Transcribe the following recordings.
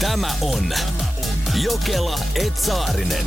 Tämä on Jokela Etsaarinen.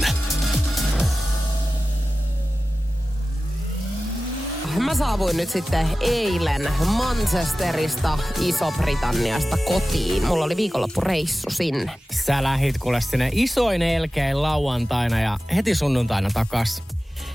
Mä saavuin nyt sitten eilen Manchesterista, Iso-Britanniasta kotiin. Mulla oli viikonloppureissu sinne. Sä lähit kuule sinne isoin elkein lauantaina ja heti sunnuntaina takas.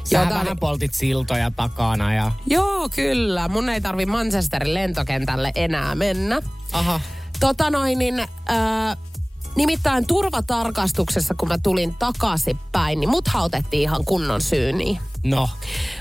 Sä Joo, tää vähän oli- poltit siltoja takana ja... Joo, kyllä. Mun ei tarvi Manchesterin lentokentälle enää mennä. Aha. Tota noin, niin, äh, nimittäin turvatarkastuksessa, kun mä tulin takaisinpäin, niin mut otettiin ihan kunnon syyniin. No,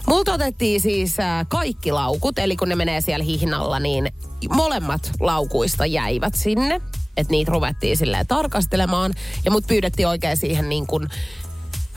Multa otettiin siis äh, kaikki laukut, eli kun ne menee siellä hihnalla, niin molemmat laukuista jäivät sinne. Että niitä ruvettiin silleen tarkastelemaan. Ja mut pyydettiin oikein siihen niin kuin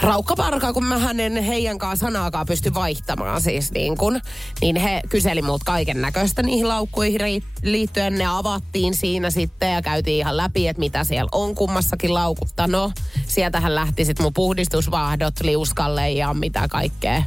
raukkaparkaa, kun mä hänen heidän kanssa sanaakaan pysty vaihtamaan siis niin kuin. Niin he kyseli multa kaiken näköistä niihin laukkuihin liittyen. Ne avattiin siinä sitten ja käytiin ihan läpi, että mitä siellä on kummassakin laukutta. No, sieltähän lähti sitten mun puhdistusvahdot liuskalle ja mitä kaikkea.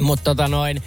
mutta tota noin...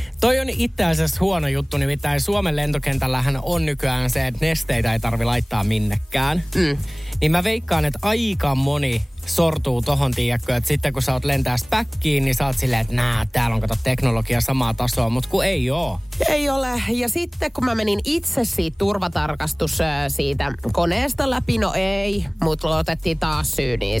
Toi on itse asiassa huono juttu, nimittäin Suomen lentokentällähän on nykyään se, että nesteitä ei tarvi laittaa minnekään. Mm. Niin mä veikkaan, että aika moni sortuu tohon, tiedätkö, että sitten kun sä oot lentää päkkiin, niin sä oot silleen, että nää, täällä on kato teknologia samaa tasoa, mutta kun ei oo. Ei ole. Ja sitten kun mä menin itse siitä turvatarkastus ö, siitä koneesta läpi, no ei, mutta otettiin taas syyniin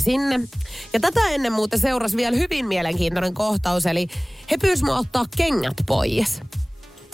sinne. Ja tätä ennen muuten seurasi vielä hyvin mielenkiintoinen kohtaus, eli he pyysivät ottaa kengät pois.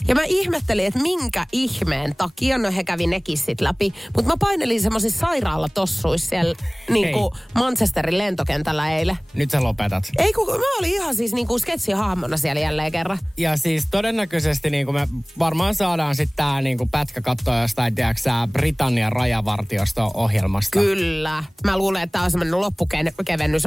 Ja mä ihmettelin, että minkä ihmeen takia, no he kävi nekin sit läpi. Mutta mä painelin semmoisissa sairaalatossuissa siellä niin kuin Manchesterin lentokentällä eilen. Nyt sä lopetat. Ei kun mä olin ihan siis niin kuin sketsihahmona siellä jälleen kerran. Ja siis todennäköisesti niin kuin me varmaan saadaan sitten tää niin kuin pätkä katsoa jostain, tiedätkö sä, Britannian rajavartiosto-ohjelmasta. Kyllä. Mä luulen, että tämä on semmoinen loppukevennys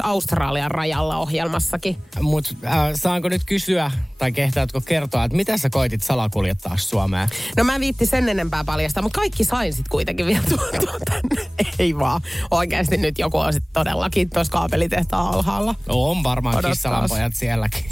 Australian rajalla ohjelmassakin. Mutta äh, saanko nyt kysyä, tai kehtaatko kertoa, että mitä sä koitit salakuljettaa Suomeen? No mä en viitti sen enempää paljastaa, mutta kaikki sain sitten kuitenkin vielä tuotua tänne. Ei vaan. Oikeasti nyt joku on sitten todellakin tuossa kaapelitehtaan alhaalla. No, on varmaan Odottaas. kissalanpojat sielläkin.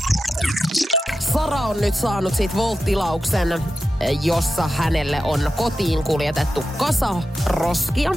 Sara on nyt saanut siitä Volt-tilauksen, eh, jossa hänelle on kotiin kuljetettu kasa roskia.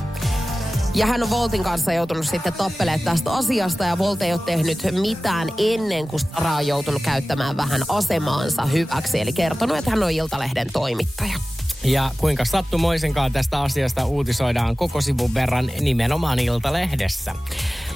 Ja hän on Voltin kanssa joutunut sitten tappelemaan tästä asiasta ja Volt ei ole tehnyt mitään ennen kuin Sara on joutunut käyttämään vähän asemaansa hyväksi. Eli kertonut, että hän on Iltalehden toimittaja. Ja kuinka sattumoisenkaan tästä asiasta uutisoidaan koko sivun verran nimenomaan Iltalehdessä.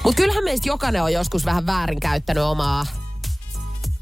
Mutta kyllähän meistä jokainen on joskus vähän väärin käyttänyt omaa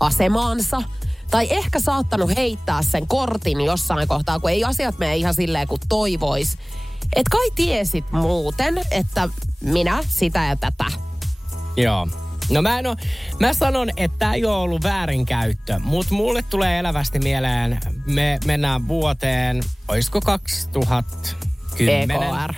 asemaansa. Tai ehkä saattanut heittää sen kortin jossain kohtaa, kun ei asiat mene ihan silleen kuin toivois. Et kai tiesit muuten, että minä sitä ja tätä. Joo. No mä, en oo, mä sanon, että tämä ei ole ollut väärinkäyttö, mutta mulle tulee elävästi mieleen, me mennään vuoteen, olisiko 2010? EKR.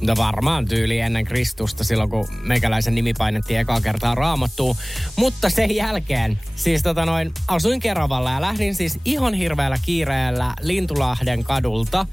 No varmaan tyyli ennen Kristusta silloin, kun meikäläisen nimi painettiin ekaa kertaa raamattuun. Mutta sen jälkeen, siis tota noin, asuin Keravalla ja lähdin siis ihan hirveällä kiireellä Lintulahden kadulta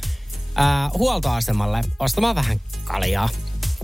ää, huoltoasemalle ostamaan vähän kaljaa.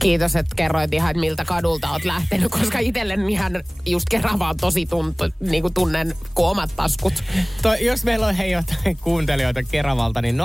Kiitos, että kerroit ihan, että miltä kadulta oot lähtenyt, koska itselleni ihan just kerran vaan tosi tuntu, niin kuin tunnen kuin omat taskut. Toi, jos meillä on hei jotain kuuntelijoita Keravalta, niin 050501719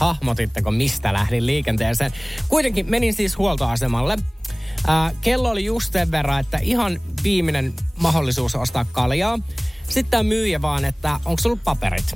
hahmotitteko, mistä lähdin liikenteeseen. Kuitenkin menin siis huoltoasemalle. Ää, kello oli just sen verran, että ihan viimeinen mahdollisuus ostaa kaljaa. Sitten tämä myyjä vaan, että onko sulla paperit?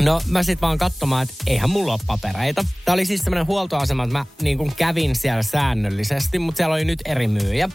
No mä sit vaan katsomaan, että eihän mulla ole papereita. Tää oli siis semmoinen huoltoasema, että mä niin kuin kävin siellä säännöllisesti, mutta siellä oli nyt eri myyjä.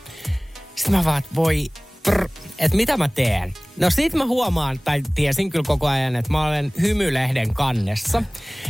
Sitten mä vaan, että voi, prr, että mitä mä teen? No sit mä huomaan, tai tiesin kyllä koko ajan, että mä olen hymylehden kannessa.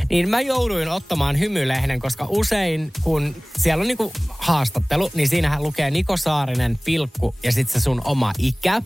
Niin mä jouduin ottamaan hymylehden, koska usein kun siellä on niinku haastattelu, niin siinähän lukee Niko Saarinen, pilkku ja sit se sun oma ikä.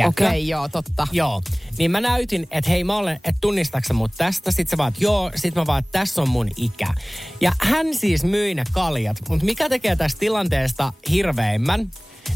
Okei, okay, joo, totta. Joo. Niin mä näytin, että hei mä olen, että tunnistaksä mut tästä? Sitten sä vaat, joo. Sitten mä vaan, että tässä on mun ikä. Ja hän siis myi ne kaljat. Mutta mikä tekee tästä tilanteesta hirveimmän?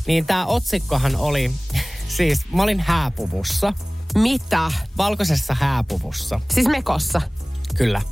Niin tää otsikkohan oli, siis mä olin hääpuvussa. Mitä? Valkoisessa hääpuvussa. Siis mekossa. Kyllä.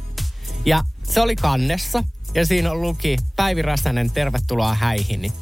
Ja se oli kannessa. Ja siinä luki Päivi Räsänen, tervetuloa häihini.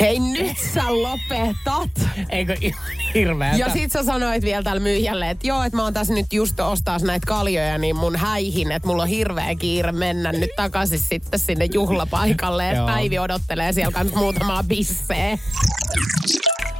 Hei, nyt sä lopetat. Eikö ihan hirveetä? Ja sit sä sanoit vielä tällä myyjälle, että joo, että mä oon tässä nyt just ostaa näitä kaljoja, niin mun häihin, että mulla on hirveä kiire mennä nyt takaisin sitten sinne juhlapaikalle. Että Päivi odottelee siellä kans muutamaa bisseä.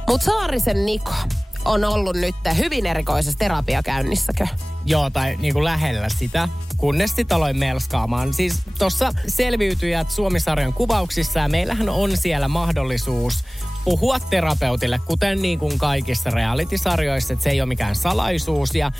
Mut Saarisen Niko on ollut nyt hyvin erikoisessa terapiakäynnissäkö? Joo, tai niinku lähellä sitä, kunnes sitten aloin melskaamaan. Siis tuossa selviytyjät Suomisarjan kuvauksissa ja meillähän on siellä mahdollisuus puhua terapeutille, kuten niin kuin kaikissa reality-sarjoissa, että se ei ole mikään salaisuus. Ja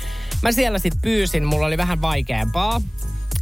mä siellä sitten pyysin, mulla oli vähän vaikeampaa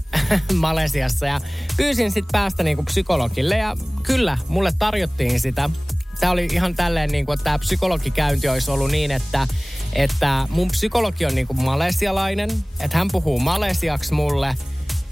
Malesiassa ja pyysin sitten päästä niinku psykologille ja kyllä, mulle tarjottiin sitä. Tämä oli ihan tälleen, niin kuin, että tämä psykologikäynti olisi ollut niin, että, että mun psykologi on niin kuin malesialainen, että hän puhuu malesiaksi mulle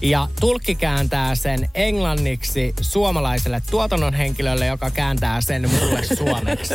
ja tulkki kääntää sen englanniksi suomalaiselle tuotannon henkilölle, joka kääntää sen mulle suomeksi.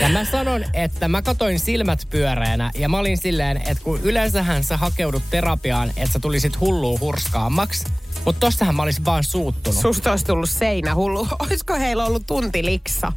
Ja mä sanon, että mä katoin silmät pyöreänä ja mä olin silleen, että kun yleensähän sä hakeudut terapiaan, että sä tulisit hullua hurskaammaksi, mutta tossahan mä olisin vaan suuttunut. Susta olisi tullut seinä hullu. Olisiko heillä ollut tunti liksa?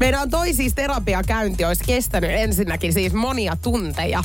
Meidän toi siis terapiakäynti olisi kestänyt ensinnäkin siis monia tunteja.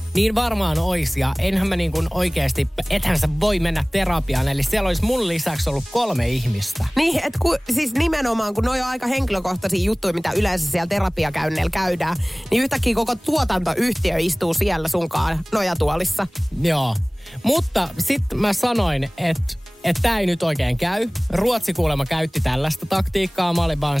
Niin varmaan ois ja enhän mä niin kuin oikeasti, ethän sä voi mennä terapiaan. Eli siellä olisi mun lisäksi ollut kolme ihmistä. Niin, että ku, siis nimenomaan, kun noi on aika henkilökohtaisia juttuja, mitä yleensä siellä terapiakäynneillä käydään, niin yhtäkkiä koko tuotantoyhtiö istuu siellä sunkaan nojatuolissa. Joo. Mutta sitten mä sanoin, että että tämä ei nyt oikein käy. Ruotsi kuulemma käytti tällaista taktiikkaa. Mä olin vaan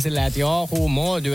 silleen, että joo, hur mår du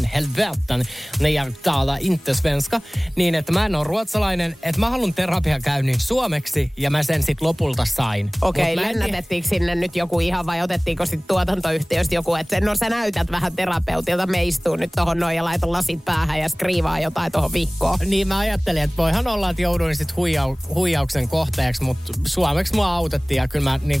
helveten när jag talar inte svenska. Niin, että mä en ole ruotsalainen, että mä haluan terapiakäynnin suomeksi ja mä sen sitten lopulta sain. Okei, en- lennätettiinkö sinne nyt joku ihan vai otettiinko sitten tuotantoyhtiöstä joku, että no sä näytät vähän terapeutilta, me istuu nyt tohon noin ja laita lasit päähän ja skriivaa jotain tohon vikkoon. Niin mä ajattelin, että voihan olla, että jouduin sitten huijau- huijauksen kohteeksi, mutta suomeksi mua autettiin ja kyllä mä niin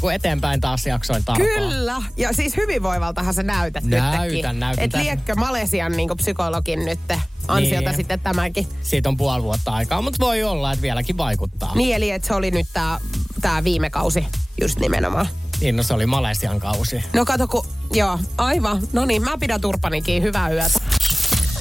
kuin eteenpäin taas jaksoin tarpaa. Kyllä. Ja siis hyvinvoivaltahan sä näytät Näytän, nytkin. näytän Et liekkö Malesian niin psykologin nyt ansiota Niin. sitten tämäkin. Siitä on puoli vuotta aikaa, mutta voi olla, että vieläkin vaikuttaa. Niin, eli että se oli nyt tää, tää viime kausi just nimenomaan. Niin, no se oli Malesian kausi. No kato kun, joo, aivan. No niin, mä pidän turpanikin. Hyvää yötä.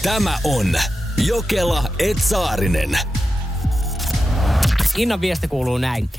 Tämä on Jokela Etsaarinen. Innan viesti kuuluu näin.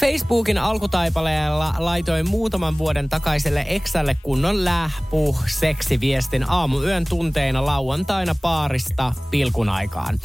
Facebookin alkutaipaleella laitoin muutaman vuoden takaiselle Exälle kunnon lähpuh seksiviestin aamuyön tunteina lauantaina paarista pilkun aikaan.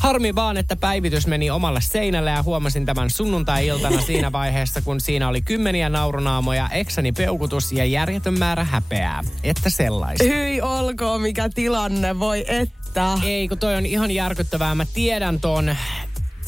Harmi vaan, että päivitys meni omalle seinälle ja huomasin tämän sunnuntai-iltana siinä vaiheessa, kun siinä oli kymmeniä naurunaamoja, Exäni peukutus ja järjetön määrä häpeää. Että sellaista. Hyi olkoon, mikä tilanne, voi että. Ei, kun toi on ihan järkyttävää. Mä tiedän ton,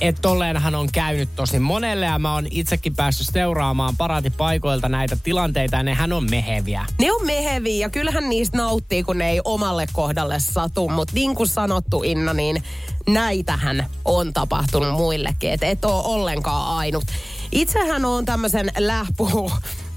että tolleenhan on käynyt tosi monelle ja mä oon itsekin päässyt seuraamaan paraatipaikoilta näitä tilanteita ja nehän on meheviä. Ne on meheviä ja kyllähän niistä nauttii, kun ne ei omalle kohdalle satu. Mutta niin kuin sanottu Inna, niin näitähän on tapahtunut muillekin. Että et ole ollenkaan ainut. Itsehän on tämmöisen lähpuhu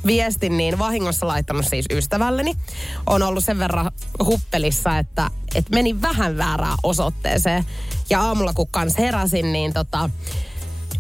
viestin niin vahingossa laittanut siis ystävälleni. On ollut sen verran huppelissa, että, että meni vähän väärään osoitteeseen. Ja aamulla kun kans heräsin, niin tota,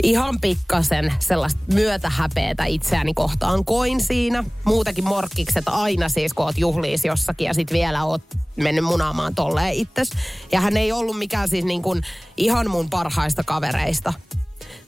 ihan pikkasen sellaista myötähäpeetä itseäni kohtaan koin siinä. Muutakin morkkikset aina siis, kun oot juhliis jossakin ja sit vielä oot mennyt munaamaan tolleen itses. Ja hän ei ollut mikään siis niin kuin ihan mun parhaista kavereista.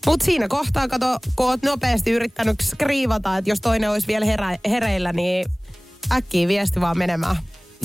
Mut siinä kohtaa, kato, kun oot nopeasti yrittänyt skriivata, että jos toinen olisi vielä herä, hereillä, niin äkkiä viesti vaan menemään.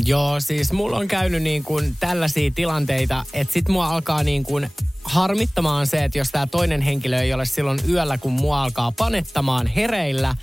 Joo, siis mulla on käynyt niin kuin tällaisia tilanteita, että sit mua alkaa niin kuin harmittamaan se, että jos tämä toinen henkilö ei ole silloin yöllä, kun mua alkaa panettamaan hereillä,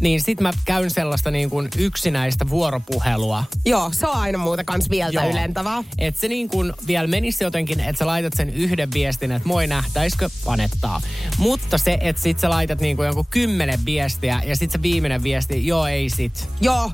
niin sit mä käyn sellaista niin kuin yksinäistä vuoropuhelua. Joo, se on aina muuta kans vieltä Joo. ylentävää. Että se niin kuin vielä menisi jotenkin, että sä laitat sen yhden viestin, että moi nähtäisikö panettaa. Mutta se, että sit sä laitat niin kuin jonkun kymmenen viestiä ja sit se viimeinen viesti, joo ei sit. Joo,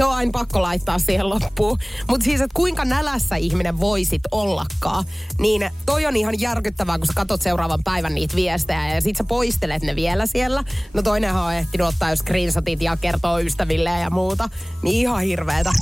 Se on aina pakko laittaa siihen loppuun. Mutta siis, että kuinka nälässä ihminen voisit ollakaan, niin toi on ihan järkyttävää, kun sä katot seuraavan päivän niitä viestejä ja sit sä poistelet ne vielä siellä. No toinenhan on ehtinyt ottaa jo screenshotit ja kertoo ystäville ja muuta. Niin ihan hirveetä.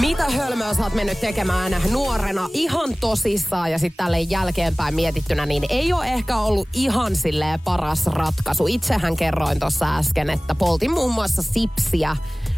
Mitä hölmöä sä oot mennyt tekemään nuorena ihan tosissaan ja sitten tälle jälkeenpäin mietittynä, niin ei ole ehkä ollut ihan silleen paras ratkaisu. Itsehän kerroin tuossa äsken, että poltin muun muassa sipsiä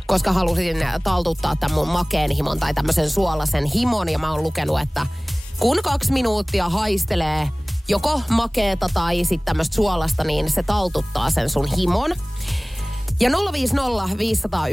koska halusin taltuttaa tämän mun makeen himon tai tämmöisen suolasen himon. Ja mä oon lukenut, että kun kaksi minuuttia haistelee joko makeeta tai sitten tämmöistä suolasta, niin se taltuttaa sen sun himon. Ja 050 500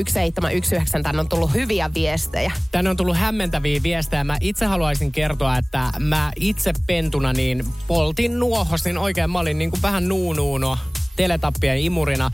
tänne on tullut hyviä viestejä. Tänne on tullut hämmentäviä viestejä. Mä itse haluaisin kertoa, että mä itse pentuna niin poltin nuohosin oikein. Mä olin niin kuin vähän nuunuuno teletappien imurina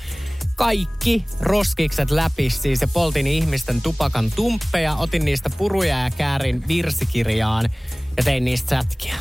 kaikki roskikset läpi siis ja poltin ihmisten tupakan tumppeja, otin niistä puruja ja käärin virsikirjaan ja tein niistä sätkiä.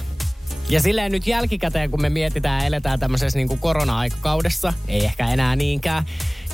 Ja silleen nyt jälkikäteen, kun me mietitään ja eletään tämmöisessä niin kuin korona-aikakaudessa, ei ehkä enää niinkään,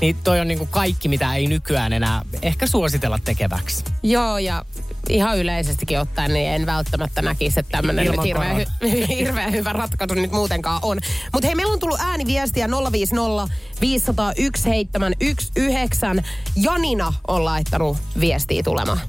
niin toi on niin kuin kaikki, mitä ei nykyään enää ehkä suositella tekeväksi. Joo, ja ihan yleisestikin ottaen, niin en välttämättä näkisi, että tämmöinen nyt hirveän, hy- hirveän hyvä ratkaisu nyt muutenkaan on. Mutta hei, meillä on tullut ääniviestiä 050 501 719. Janina on laittanut viestiä tulemaan.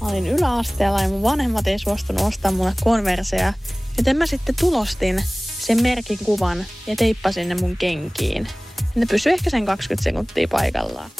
Mä olin yläasteella ja mun vanhemmat ei suostunut ostamaan mulle konverseja. Joten mä sitten tulostin sen merkin kuvan ja teippasin ne mun kenkiin. Ne pysyi ehkä sen 20 sekuntia paikallaan.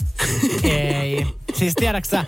Ei. Siis tiedäksä,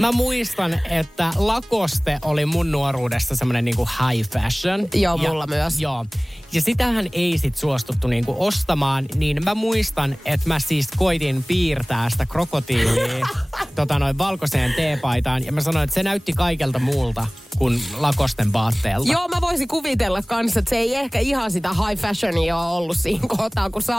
mä muistan, että Lakoste oli mun nuoruudessa semmoinen niinku high fashion. Joo, mulla myös. Joo. Ja sitähän ei sit suostuttu niinku ostamaan, niin mä muistan, että mä siis koitin piirtää sitä krokotiilia tota noin valkoiseen teepaitaan. Ja mä sanoin, että se näytti kaikelta muulta kuin Lakosten vaatteelta. Joo, mä voisin kuvitella kanssa, että se ei ehkä ihan sitä high fashionia ole ollut siinä kohtaa, kun sä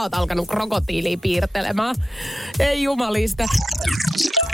oot alkanut krokotiiliä piirtelemään. Ei jumalista.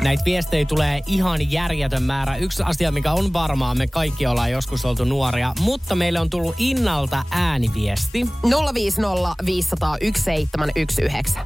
Näitä viestejä tulee ihan järjetön määrä. Yksi asia, mikä on varmaa, me kaikki ollaan joskus oltu nuoria, mutta meille on tullut Innalta ääniviesti. 050 500 1719.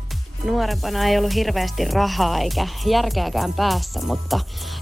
nuorempana ei ollut hirveästi rahaa eikä järkeäkään päässä, mutta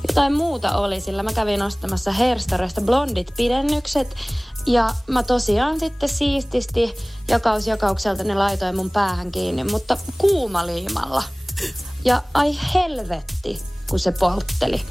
jotain muuta oli, sillä mä kävin ostamassa Hairstoresta blondit pidennykset ja mä tosiaan sitten siististi jakaus jakaukselta ne laitoin mun päähän kiinni, mutta kuumaliimalla. Ja ai helvetti, kun se poltteli.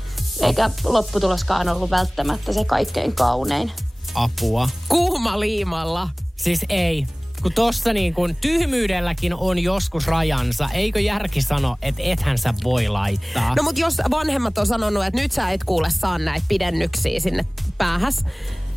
Eikä lopputuloskaan ollut välttämättä se kaikkein kaunein. Apua. Kuuma liimalla. Siis ei. Kun tossa niin kun tyhmyydelläkin on joskus rajansa, eikö järki sano, että ethän sä voi laittaa? No mut jos vanhemmat on sanonut, että nyt sä et kuule saa näitä pidennyksiä sinne päähäs,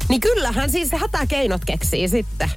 niin kyllähän siis hätäkeinot keksii sitten.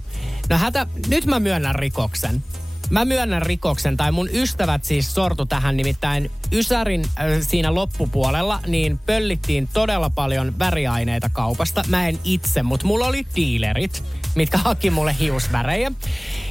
No hätä, nyt mä myönnän rikoksen. Mä myönnän rikoksen, tai mun ystävät siis sortu tähän, nimittäin Ysärin äh, siinä loppupuolella, niin pöllittiin todella paljon väriaineita kaupasta. Mä en itse, mutta mulla oli dealerit, mitkä haki mulle hiusvärejä.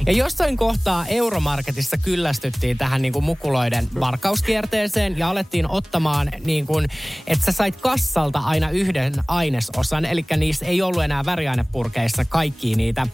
Ja jossain kohtaa Euromarketissa kyllästyttiin tähän niin kuin mukuloiden varkauskierteeseen ja alettiin ottamaan niin kuin, että sä sait kassalta aina yhden ainesosan, eli niissä ei ollut enää väriainepurkeissa kaikki niitä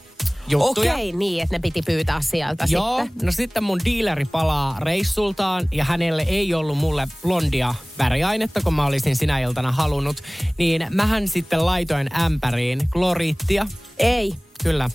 juttuja. Okei, niin, että ne piti pyytää sieltä Joo, sitten. no sitten mun dealeri palaa reissultaan ja hänelle ei ollut mulle blondia väriainetta, kun mä olisin sinä iltana halunnut. Niin mähän sitten laitoin ämpäriin kloriittia. Ei. Kyllä.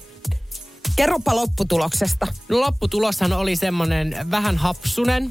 Kerropa lopputuloksesta. No lopputuloshan oli semmonen vähän hapsunen.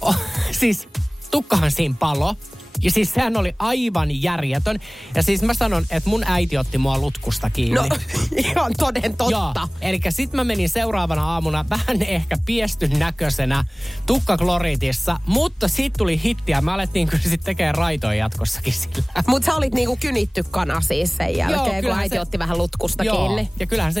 Oh, siis tukkahan siinä palo. Ja siis sehän oli aivan järjetön. Ja siis mä sanon, että mun äiti otti mua lutkusta kiinni. No, ihan toden totta. Joo, eli sit mä menin seuraavana aamuna vähän ehkä piestyn näköisenä tukkakloriitissa, mutta sit tuli hittiä. Mä alettiin kyllä sit tekemään raitoja jatkossakin sillä. Mutta sä olit niinku kynitty kana siis sen jälkeen, kun kyllähän äiti se- otti vähän lutkusta Joo, kiinni. ja kyllähän se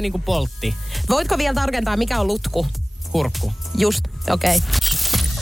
niinku poltti Voitko vielä tarkentaa, mikä on lutku? kurkku. Just, okei. Okay.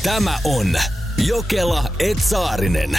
Tämä on Jokela Etsaarinen.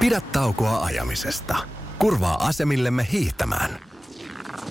Pidä taukoa ajamisesta. Kurvaa asemillemme hiihtämään.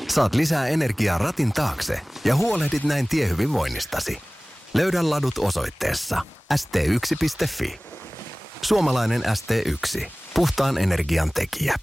Saat lisää energiaa ratin taakse ja huolehdit näin tiehyvinvoinnistasi. Löydä ladut osoitteessa st1.fi. Suomalainen ST1. Puhtaan energian tekijä.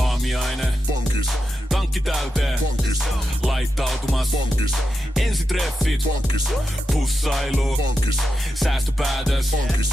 Aamiaine. Bonkis. Tankki täyteen. Bonkis. Laittautumas. Bonkis. Ensitreffit. Bonkis. Pussailu. Bonkis. Säästöpäätös. Bonkis.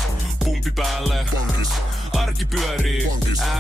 Pumpi päälle. Bonkis. Arki pyörii.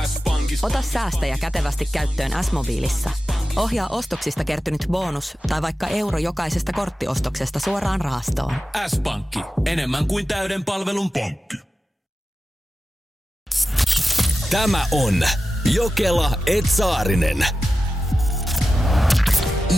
S-pankis. Ota säästäjä kätevästi käyttöön S-mobiilissa. Ohjaa ostoksista kertynyt bonus tai vaikka euro jokaisesta korttiostoksesta suoraan rahastoon. S-pankki. Enemmän kuin täyden palvelun pankki. Tämä on Jokela Etsaarinen.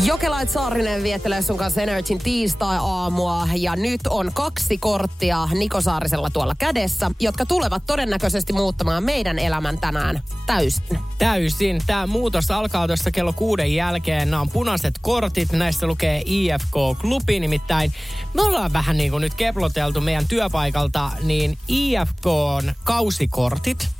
Jokelait Saarinen viettelee sun kanssa Energin tiistai-aamua ja nyt on kaksi korttia Niko Saarisella tuolla kädessä, jotka tulevat todennäköisesti muuttamaan meidän elämän tänään täysin. Täysin. Tämä muutos alkaa tuossa kello kuuden jälkeen. Nämä on punaiset kortit. Näistä lukee IFK-klubi. Nimittäin me ollaan vähän niin kuin nyt keploteltu meidän työpaikalta, niin IFK on kausikortit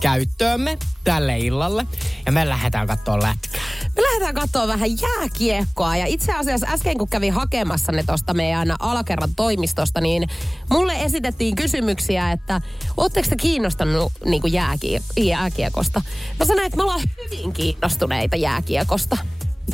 käyttöömme tälle illalle. Ja me lähdetään katsoa lätkää. Me lähdetään katsoa vähän jääkiekkoa ja itse asiassa äsken kun kävin hakemassa ne tuosta meidän alakerran toimistosta, niin mulle esitettiin kysymyksiä, että ootteko te kiinnostanut niin kuin jääkie- jääkiekosta? Mä sanoin, että me ollaan hyvin kiinnostuneita jääkiekosta.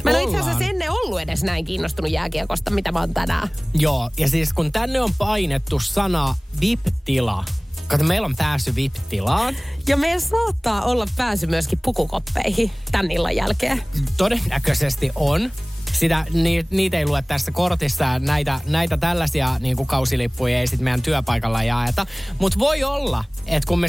Mä en itse asiassa ennen ollut edes näin kiinnostunut jääkiekosta, mitä mä oon tänään. Joo, ja siis kun tänne on painettu sana VIP-tila, kato meillä on päässyt VIP-tilaan, Ja meidän saattaa olla pääsy myöskin pukukoppeihin tän illan jälkeen. todennäköisesti on. Sitä, ni, niitä ei lue tässä kortissa. Näitä, näitä tällaisia niin kuin kausilippuja ei sitten meidän työpaikalla jaeta. Mutta voi olla, että kun me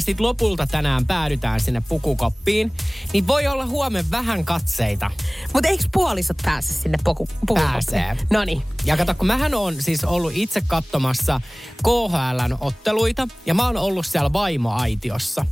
sitten lopulta tänään päädytään sinne pukukoppiin, niin voi olla huomenna vähän katseita. Mutta eikö puolisot pääse sinne puku, pukukoppiin? Pääsee. No niin. Ja kato, kun mähän on siis ollut itse katsomassa KHLn otteluita, ja mä oon ollut siellä vaimoaitiossa.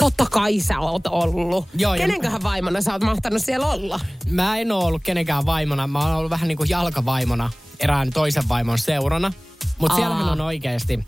Totta kai sä oot ollut. Joo, Kenenköhän vaimona sä oot mahtanut siellä olla? Mä en ole ollut kenenkään vaimona. Mä oon ollut vähän niin kuin jalkavaimona erään toisen vaimon seurana. Mutta siellähän on oikeasti...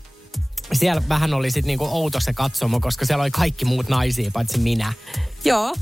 Siellä vähän oli sit niinku outo se katsomo, koska siellä oli kaikki muut naisia, paitsi minä. Joo.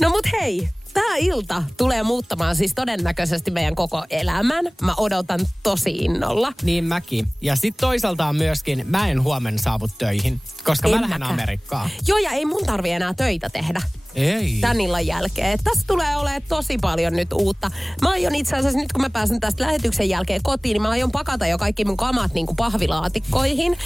No mut hei, tämä ilta tulee muuttamaan siis todennäköisesti meidän koko elämän. Mä odotan tosi innolla. Niin mäkin. Ja sitten toisaalta myöskin, mä en huomenna saavu töihin, koska En mä lähden mäkään. Amerikkaan. Joo, ja ei mun tarvi enää töitä tehdä Ei. tän illan jälkeen. Tässä tulee olemaan tosi paljon nyt uutta. Mä aion itse asiassa nyt kun mä pääsen tästä lähetyksen jälkeen kotiin, niin mä aion pakata jo kaikki mun kamat niin kuin pahvilaatikkoihin.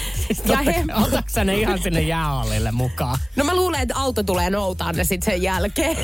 ja he, Otatko ne ihan sinne jäähallille mukaan? no mä luulen, että auto tulee noutaa ne sitten sen jälkeen.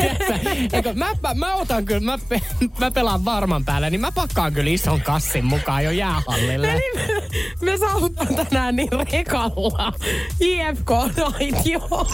Eikö, mä, mä, mä, otan kyllä, mä, pe, mä pelaan varman päälle, niin mä pakkaan kyllä ison kassin mukaan jo jäähallille. Eli me, me saavutaan tänään niin rekalla IFK Naitio.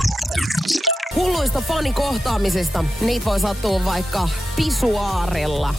Hulluista fanikohtaamisista. Niitä voi sattua vaikka pisuaarella.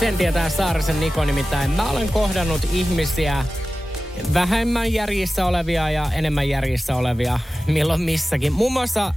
Sen tietää Saarisen Niko nimittäin. Mä olen kohdannut ihmisiä, vähemmän järjissä olevia ja enemmän järjissä olevia, milloin missäkin. Muun muassa äh,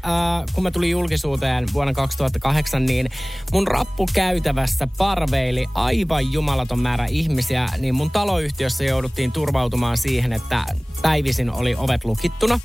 kun mä tulin julkisuuteen vuonna 2008, niin mun rappukäytävässä parveili aivan jumalaton määrä ihmisiä, niin mun taloyhtiössä jouduttiin turvautumaan siihen, että päivisin oli ovet lukittuna.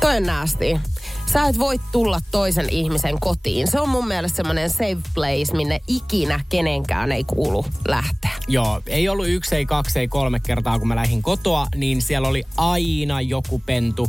Toi on nasty. Sä et voi tulla toisen ihmisen kotiin. Se on mun mielestä semmoinen safe place, minne ikinä kenenkään ei kuulu lähteä. Joo, ei ollut yksi, ei kaksi, ei kolme kertaa, kun mä lähdin kotoa, niin siellä oli aina joku pentu,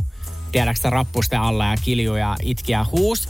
tiedäksä, rappusten alla ja kilju ja itki ja huus.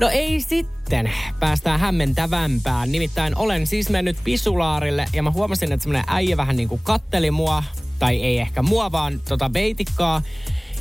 No ei sitten. Päästään hämmentävämpään. Nimittäin olen siis mennyt pisulaarille ja mä huomasin, että semmoinen äijä vähän niin kuin katteli mua, tai ei ehkä mua, vaan tota veitikkaa.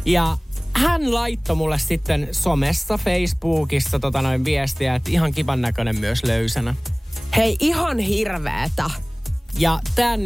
Ja hän laittoi mulle sitten somessa, Facebookissa tota noin viestiä, että ihan kivan näköinen myös löysänä. Hei, ihan hirveetä. Ja tämän,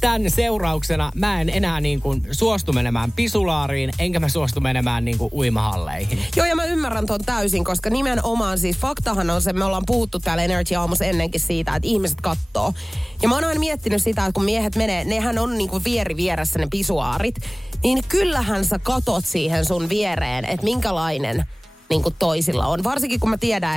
tämän seurauksena mä en enää niin kuin suostu menemään pisulaariin, enkä mä suostu menemään niin kuin uimahalleihin. Joo, ja mä ymmärrän ton täysin, koska nimenomaan siis faktahan on se, me ollaan puhuttu täällä Energy Aamussa ennenkin siitä, että ihmiset kattoo. Ja mä oon aina miettinyt sitä, että kun miehet menee, nehän on niinku vieri vieressä ne pisuaarit, niin kyllähän sä katot siihen sun viereen, että minkälainen niin kuin toisilla on. Varsinkin kun mä tiedän,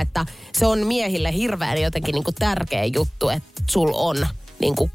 että se on miehille hirveän jotenkin niin kuin tärkeä juttu, että sul on niin kuin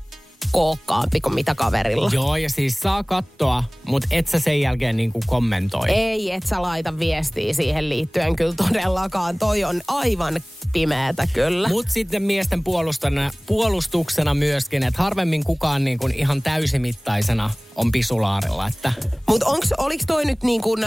kookkaampi kuin mitä kaverilla. Joo, ja siis saa katsoa, mutta et sä sen jälkeen niin kuin kommentoi. Ei, et sä laita viestiä siihen liittyen kyllä todellakaan. Toi on aivan pimeätä kyllä. Mutta sitten miesten puolustana, puolustuksena myöskin, että harvemmin kukaan niin kuin ihan täysimittaisena on pisulaarilla. Että... Mutta oliko toi nyt niin kuin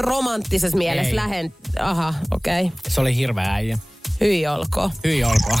romanttisessa mielessä lähen... Aha, okei. Okay. Se oli hirveä äijä. Hyi olkoon. Hyi olkoon.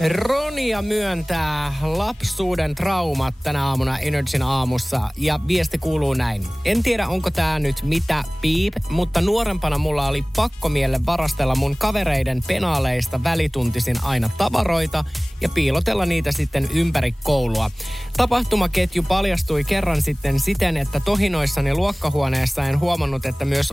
Ronia myöntää lapsuuden traumat tänä aamuna Energyn aamussa ja viesti kuuluu näin. En tiedä onko tää nyt mitä piip, mutta nuorempana mulla oli pakkomielle varastella mun kavereiden penaaleista välituntisin aina tavaroita ja piilotella niitä sitten ympäri koulua. Tapahtumaketju paljastui kerran sitten siten, että tohinoissani luokkahuoneessa en huomannut, että myös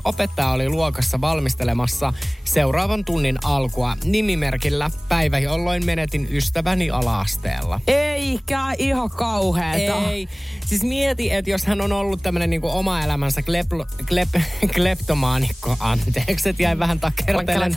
opettaja oli luokassa valmistelemassa seuraavan tunnin alkua nimimerkillä päivä, jolloin menetin ystäväni alaasteella. Eikä ihan kauheeta. Ei. Siis mieti, että jos hän on ollut tämmönen niinku oma elämänsä klep, klep, kleptomaanikko, anteeksi, että jäi vähän takertelen.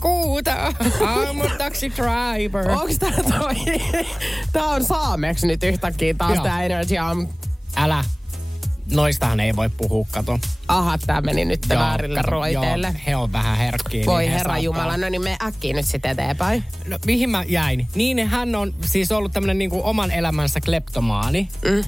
Kuuta, I'm a taxi driver. Onks tää toi? tää on saameksi nyt yhtäkkiä taas tää Energy Aamu. Älä. Noistahan ei voi puhua, kato. Aha, tää meni nyt Joo, väärille kato, roiteille. Joo, he on vähän herkkiä. Voi niin he herra saattaa- Jumala, no niin me äkkiä nyt sitten eteenpäin. No, mihin mä jäin? Niin hän on siis ollut tämmönen niinku oman elämänsä kleptomaani. Mm.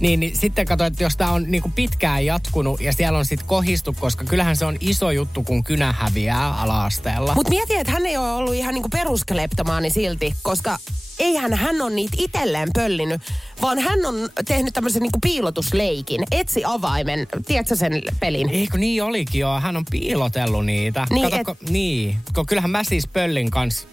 Niin, niin sitten katsoin, että jos tämä on niinku pitkään jatkunut ja siellä on sitten kohistu, koska kyllähän se on iso juttu, kun kynä häviää ala-asteella. Mutta mieti, että hän ei ole ollut ihan niinku peruskleptomaani silti, koska eihän hän on niitä itselleen pöllinyt, vaan hän on tehnyt tämmöisen niinku piilotusleikin. Etsi avaimen, tiedätkö sen pelin? Eikö niin olikin joo, hän on piilotellut niitä. Niin, Kato, ko, niin, kyllähän mä siis pöllin kanssa,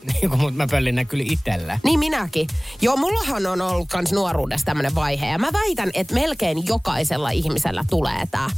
niin mutta mä pöllin ne kyllä itselle. Niin minäkin. Joo, mullahan on ollut kans nuoruudessa tämmöinen vaihe. Ja mä väitän, että melkein jokaisella ihmisellä tulee tää.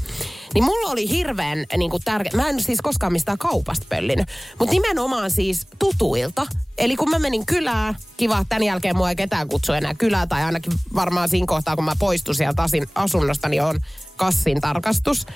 Niin mulla oli hirveän niin tärkeä. Mä en siis koskaan mistään kaupasta pöllinyt. Mutta nimenomaan siis tutuilta. Eli kun mä menin kylään, kiva, tämän jälkeen mua ei ketään kutsu enää kylää. Tai ainakin varmaan siinä kohtaa, kun mä poistun sieltä asunnosta, niin on kassin tarkastus.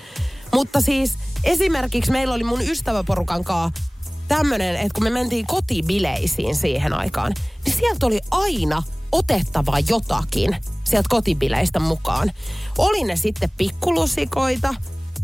Mutta siis esimerkiksi meillä oli mun ystäväporukan kanssa tämmönen, että kun me mentiin kotibileisiin siihen aikaan, niin sieltä oli aina otettava jotakin sieltä kotibileistä mukaan. Oli ne sitten pikkulusikoita,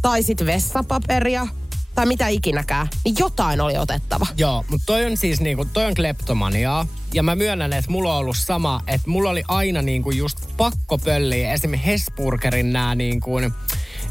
tai sitten vessapaperia, tai mitä ikinäkään, niin jotain oli otettava. Joo, mutta toi on siis niinku, toi on kleptomaniaa. Ja mä myönnän, että mulla on ollut sama, että mulla oli aina niinku just pakko pölliä. Esimerkiksi Hesburgerin nää niinku,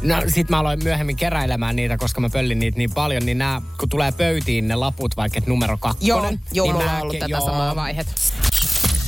No sit mä aloin myöhemmin keräilemään niitä, koska mä pöllin niitä niin paljon, niin nää, kun tulee pöytiin ne laput, vaikka et numero kakkonen. Joo, joo niin mulla on ollut tätä joo. samaa vaihetta.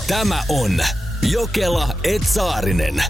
Tämä on Jokela Etsaarinen.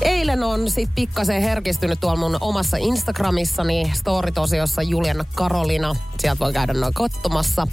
Eilen on sit pikkasen herkistynyt tuolla mun omassa Instagramissani story-tosiossa Juliana Karolina. Sieltä voi käydä noin katsomassa.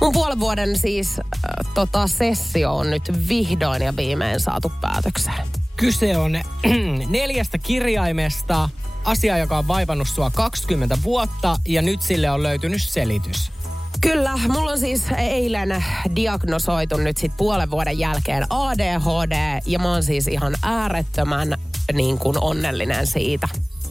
Mun puolen vuoden siis äh, tota, sessio on nyt vihdoin ja viimein saatu päätökseen. Kyse on neljästä kirjaimesta, asia, joka on vaivannut sua 20 vuotta ja nyt sille on löytynyt selitys. Kyllä, mulla on siis eilen diagnosoitu nyt sit puolen vuoden jälkeen ADHD ja mä oon siis ihan äärettömän niin kuin onnellinen siitä.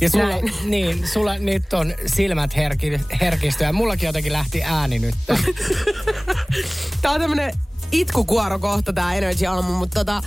Ja sulla, Näin. niin, sulla nyt on silmät herki, herkisty ja mullakin jotenkin lähti ääni nyt. Tää on tämmönen itkukuoro kohta tää Energy Aamu, mutta tota,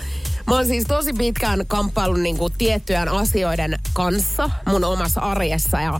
mä oon siis tosi pitkään kamppaillut niinku tiettyjen asioiden kanssa mun omassa arjessa ja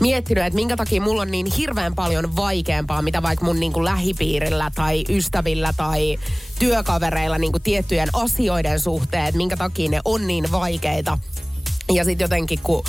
miettinyt, että minkä takia mulla on niin hirveän paljon vaikeampaa, mitä vaikka mun niinku lähipiirillä tai ystävillä tai työkavereilla niinku tiettyjen asioiden suhteen, että minkä takia ne on niin vaikeita. Ja sitten jotenkin, kun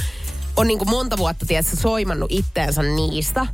on niinku monta vuotta tietysti soimannut itteensä niistä,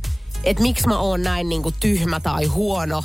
että miksi mä oon näin niinku tyhmä tai huono,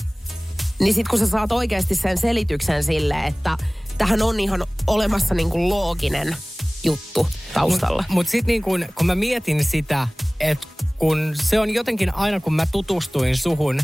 niin sit kun sä saat oikeasti sen selityksen sille, että tähän on ihan olemassa niinku looginen juttu taustalla. Mutta mut sitten niin kun, kun mä mietin sitä, että kun se on jotenkin aina kun mä tutustuin suhun,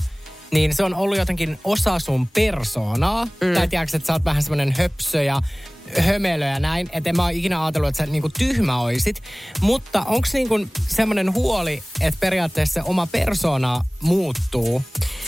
niin se on ollut jotenkin osa sun persoonaa. Mm. Tai tiedätkö, että sä oot vähän semmoinen höpsö ja hömelö ja näin. Että en mä oon ikinä ajatellut, että sä niinku tyhmä oisit. Mutta onko niinku semmoinen huoli, että periaatteessa se oma persoona muuttuu?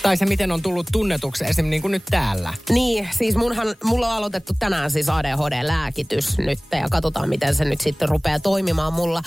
Tai se, miten on tullut tunnetuksi esimerkiksi niin kuin nyt täällä? Niin, siis munhan, mulla on aloitettu tänään siis ADHD-lääkitys nyt ja katsotaan, miten se nyt sitten rupeaa toimimaan mulla.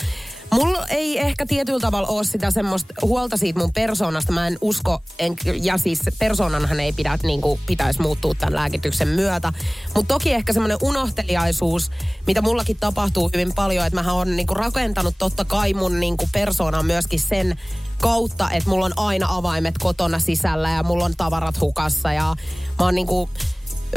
Mulla ei ehkä tietyllä tavalla ole sitä semmoista huolta siitä mun persoonasta. Mä en usko, en, ja siis persoonanhan ei pidä, niin kuin, pitäisi muuttua tämän lääkityksen myötä. Mutta toki ehkä semmoinen unohteliaisuus, mitä mullakin tapahtuu hyvin paljon, että mä oon niin kuin, rakentanut totta kai mun niin kuin, persoonan myöskin sen kautta, että mulla on aina avaimet kotona sisällä ja mulla on tavarat hukassa ja mä oon niinku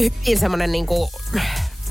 hyvin semmoinen niinku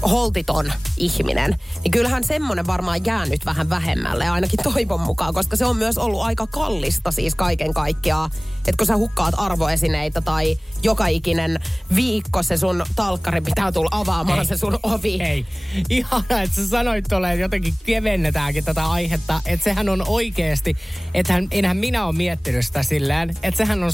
holtiton ihminen, niin kyllähän semmoinen varmaan jää nyt vähän vähemmälle, ainakin toivon mukaan, koska se on myös ollut aika kallista siis kaiken kaikkiaan. Että kun sä hukkaat arvoesineitä tai joka ikinen viikko se sun talkkari pitää tulla avaamaan Ei. se sun ovi. Ei. Ihana, että sä sanoit tuolle, että jotenkin kevennetäänkin tätä aihetta. Että sehän on oikeasti, että enhän minä ole miettinyt sitä silleen, että sehän on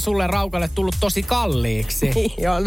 sulle raukalle tullut tosi kalliiksi. Niin on.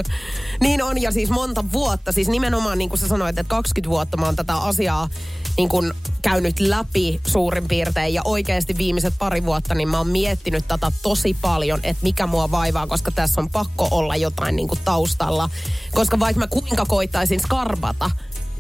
Niin on, ja siis monta vuotta. Siis nimenomaan niin kuin sä sanoit, että 20 vuotta mä oon tätä asiaa niin kuin käynyt läpi suurin piirtein. Ja oikeasti viimeiset pari vuotta, niin mä oon miettinyt tätä tosi paljon, että mikä mua vaivaa, koska tässä on pakko olla jotain niin taustalla. Koska vaikka mä kuinka koittaisin skarbata,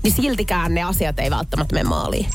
niin siltikään ne asiat ei välttämättä mene maaliin.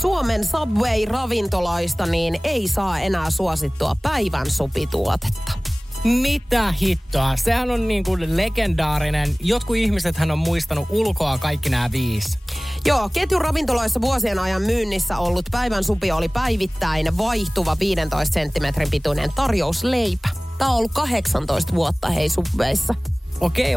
Suomen Subway-ravintolaista niin ei saa enää suosittua päivän supituotetta. Mitä hittoa? Sehän on niin kuin legendaarinen. Jotkut ihmisethän on muistanut ulkoa kaikki nämä viisi. Joo, ketjun ravintoloissa vuosien ajan myynnissä ollut päivän supi oli päivittäin vaihtuva 15 senttimetrin pituinen tarjousleipä. Tämä on ollut 18 vuotta hei Subwayssa. Okei,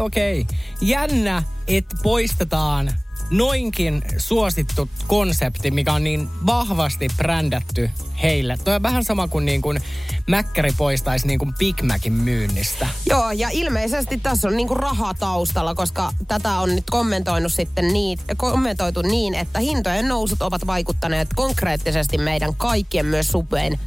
okei. Jännä, että poistetaan noinkin suosittu konsepti, mikä on niin vahvasti brändätty heille. Toi on vähän sama kuin, niin kuin Mäkkäri poistaisi niin kuin Big Macin myynnistä. Joo, ja ilmeisesti tässä on niinku rahaa taustalla, koska tätä on nyt kommentoinut sitten niin, kommentoitu niin, että hintojen nousut ovat vaikuttaneet konkreettisesti meidän kaikkien myös Subwayn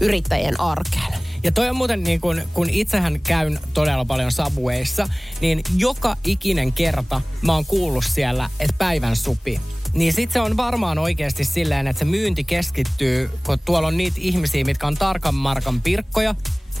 yrittäjien arkeen. Ja toi on muuten niin kun, kun itsehän käyn todella paljon Subwayssa, niin joka ikinen kerta mä oon kuullut siellä, että päivän supi. Niin sit se on varmaan oikeasti silleen, että se myynti keskittyy, kun tuolla on niitä ihmisiä, mitkä on tarkan markan pirkkoja,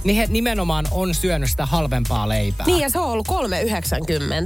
niin he nimenomaan on syönyt sitä halvempaa leipää. Niin, ja se on ollut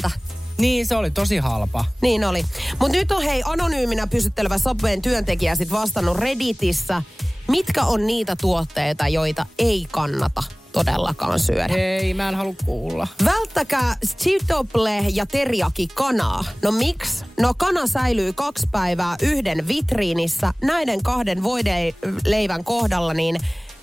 3,90. Niin, se oli tosi halpa. Niin oli. Mutta nyt on hei anonyyminä pysyttelevä Subwayn työntekijä sit vastannut Redditissä, mitkä on niitä tuotteita, joita ei kannata todellakaan syödä. Ei, mä en halua kuulla. Välttäkää chitople ja teriyaki kanaa. No miksi? No kana säilyy kaksi päivää yhden vitriinissä. Näiden kahden voideleivän kohdalla niin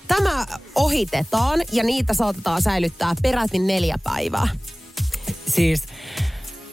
tämä ohitetaan ja niitä saatetaan säilyttää peräti neljä päivää. Siis,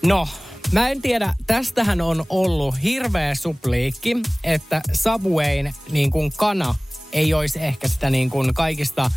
no, Mä en tiedä, tästähän on ollut hirveä supliikki, että Subwayn niin kuin kana ei olisi ehkä sitä niin kuin kaikista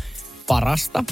parasta.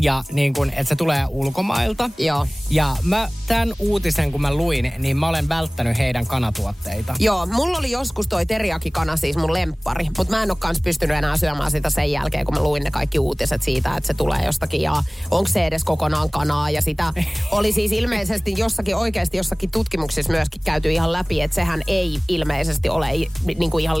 Ja niin kuin, että se tulee ulkomailta. Joo. Ja mä tämän uutisen, kun mä luin, niin mä olen välttänyt heidän kanatuotteita. Joo, mulla oli joskus toi teriakikana siis mun lemppari, mutta mä en ole kans pystynyt enää syömään sitä sen jälkeen, kun mä luin ne kaikki uutiset siitä, että se tulee jostakin ja onko se edes kokonaan kanaa. Ja sitä oli siis ilmeisesti jossakin oikeasti jossakin tutkimuksissa myöskin käyty ihan läpi, että sehän ei ilmeisesti ole niin kuin ihan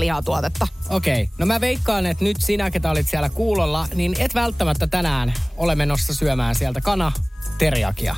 lihatuotetta. Okei, no mä veikkaan, että nyt sinä, ketä olit siellä kuulolla, niin et välttämättä tänään ole menossa syömään sieltä kana teriakia.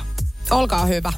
Olkaa hyvä.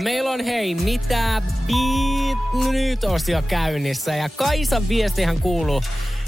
Meillä on hei, mitä beat nyt osio käynnissä. Ja Kaisan viestihän kuuluu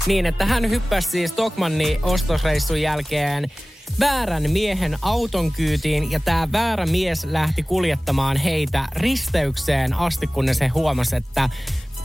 niin, että hän hyppäsi siis Stockmannin ostosreissun jälkeen väärän miehen auton kyytiin ja tämä väärä mies lähti kuljettamaan heitä risteykseen asti, kunnes he huomasi, että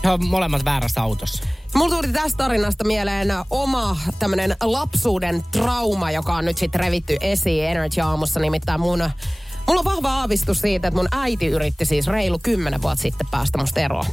he on molemmat väärässä autossa. Mulla tuli tästä tarinasta mieleen oma tämmönen lapsuuden trauma, joka on nyt sitten revitty esiin Energy Aamussa. Nimittäin mun, mulla on vahva aavistus siitä, että mun äiti yritti siis reilu kymmenen vuotta sitten päästä musta eroon.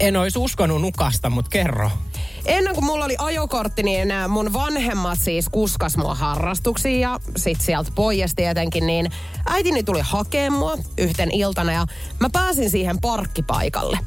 En olisi uskonut nukasta, mutta kerro. Ennen kuin mulla oli ajokortti, niin mun vanhemmat siis kuskas mua harrastuksiin ja sit sieltä pois tietenkin, niin äitini tuli hakemaan mua yhten iltana ja mä pääsin siihen parkkipaikalle.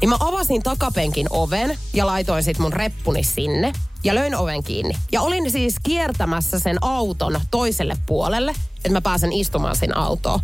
Niin mä avasin takapenkin oven ja laitoin sit mun reppuni sinne ja löin oven kiinni. Ja olin siis kiertämässä sen auton toiselle puolelle, että mä pääsen istumaan siinä autoon.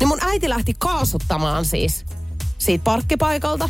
Niin mun äiti lähti kaasuttamaan siis siitä parkkipaikalta.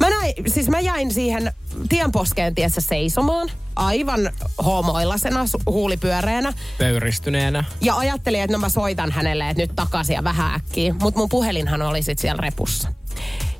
Mä, näin, siis mä jäin siihen tienposkeen tiessä seisomaan, aivan homoillasena, huulipyöreänä. Pöyristyneenä. Ja ajattelin, että no mä soitan hänelle, että nyt takaisin ja vähän äkkiä. Mutta mun puhelinhan oli sit siellä repussa.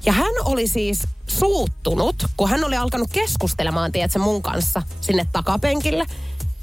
Ja hän oli siis suuttunut, kun hän oli alkanut keskustelemaan, tiedätkö, mun kanssa sinne takapenkille.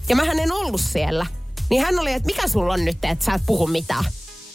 Ja mä en ollut siellä. Niin hän oli, että mikä sulla on nyt, että sä et puhu mitään.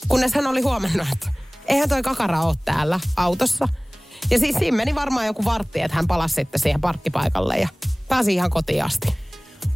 Kunnes hän oli huomannut, että eihän toi kakara ole täällä autossa. Ja siis siinä meni varmaan joku vartti, että hän palasi sitten siihen parkkipaikalle ja pääsi ihan kotiin asti.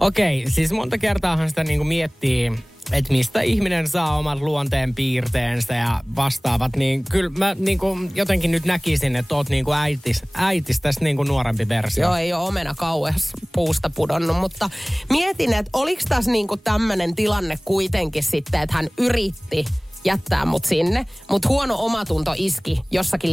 Okei, siis monta kertaahan sitä niinku miettii, että mistä ihminen saa omat luonteen piirteensä ja vastaavat, niin kyllä mä niinku jotenkin nyt näkisin, että oot niinku äitis, äitis tästä niinku nuorempi versio. Joo, ei ole omena kauheas puusta pudonnut, mutta mietin, että oliko tässä niinku tämmöinen tilanne kuitenkin sitten, että hän yritti jättää mut sinne, mutta huono omatunto iski jossakin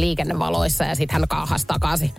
liikennevaloissa ja sitten hän kaahasi takaisin.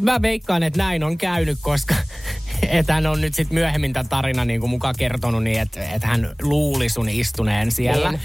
Mä veikkaan, että näin on käynyt, koska että hän on nyt sitten myöhemmin tämän tarina niin kuin mukaan kertonut niin, että, että hän luuli sun istuneen siellä. Niin.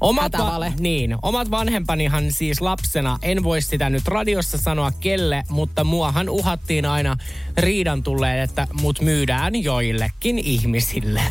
Omat, Hätävale. niin, omat vanhempanihan siis lapsena, en voi sitä nyt radiossa sanoa kelle, mutta muahan uhattiin aina riidan tulleen, että mut myydään joillekin ihmisille.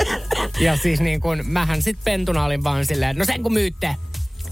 ja siis niin kun, mähän sit pentuna olin vaan silleen, no sen kun myytte.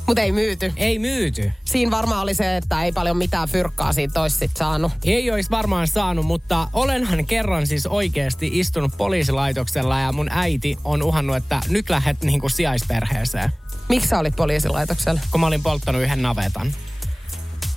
Mutta ei myyty. Ei myyty. Siinä varmaan oli se, että ei paljon mitään fyrkkaa siitä olisi sit saanut. Ei olisi varmaan saanut, mutta olenhan kerran siis oikeasti istunut poliisilaitoksella ja mun äiti on uhannut, että nyt lähdet niinku sijaisperheeseen. Miksi sä olit poliisilaitoksella? Kun mä olin polttanut yhden navetan.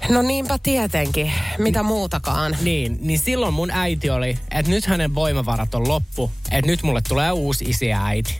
No niinpä tietenkin. Mitä muutakaan. Niin, niin silloin mun äiti oli, että nyt hänen voimavarat on loppu, että nyt mulle tulee uusi isi ja äiti.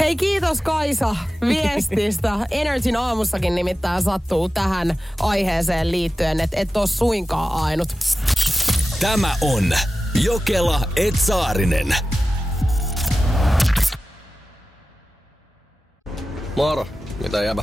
Hei kiitos Kaisa viestistä. Energyn aamussakin nimittäin sattuu tähän aiheeseen liittyen, että et ole suinkaan ainut. Tämä on Jokela Etsaarinen. Moro, mitä jäbä?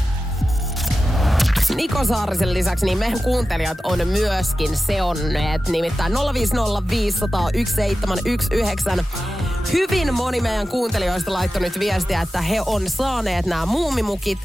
Niko Saarisen lisäksi niin meidän kuuntelijat on myöskin seonneet. Nimittäin 050501719. Hyvin moni meidän kuuntelijoista laittoi nyt viestiä, että he on saaneet nämä muumimukit.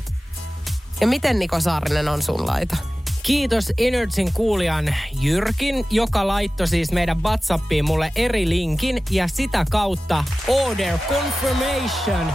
Ja miten Niko Saarinen on sun laita? Kiitos Energyn kuulijan Jyrkin, joka laittoi siis meidän WhatsAppiin mulle eri linkin ja sitä kautta order confirmation.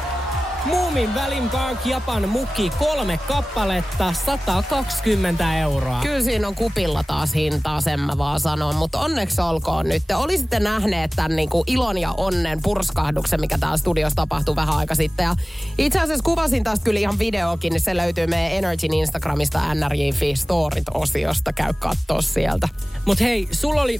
Moomin Valley Park Japan muki kolme kappaletta, 120 euroa. Kyllä siinä on kupilla taas hintaa, sen mä vaan sanon. Mutta onneksi olkoon nyt. Te olisitte nähneet tämän niinku ilon ja onnen purskahduksen, mikä täällä studiossa tapahtui vähän aika sitten. Ja itse asiassa kuvasin tästä kyllä ihan videokin, niin se löytyy meidän Energyn Instagramista NRJ Storit-osiosta. Käy kattoo sieltä. Mut hei, sulla oli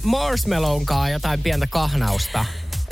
Marshmallowonkaan jotain pientä kahnausta.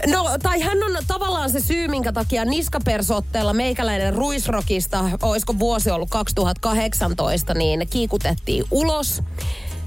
No, tai hän on tavallaan se syy, minkä takia niskapersotteella meikäläinen ruisrokista, olisiko vuosi ollut 2018, niin kiikutettiin ulos.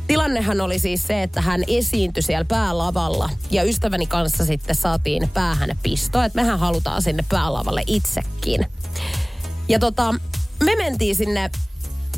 Tilannehan oli siis se, että hän esiintyi siellä päälavalla ja ystäväni kanssa sitten saatiin päähän pisto, että mehän halutaan sinne päälavalle itsekin. Ja tota, me mentiin sinne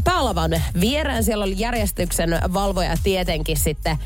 päälavan viereen. Siellä oli järjestyksen valvoja tietenkin sitten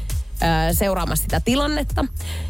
seuraamassa sitä tilannetta.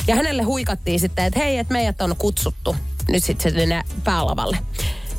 Ja hänelle huikattiin sitten, että hei, että meidät on kutsuttu nyt sitten sinne päälavalle.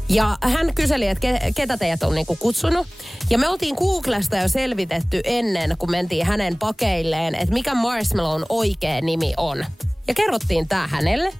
Ja hän kyseli, että ke, ketä teidät on niinku kutsunut. Ja me oltiin Googlesta jo selvitetty ennen, kun mentiin hänen pakeilleen, että mikä Marshmallow'n oikea nimi on. Ja kerrottiin tää hänelle,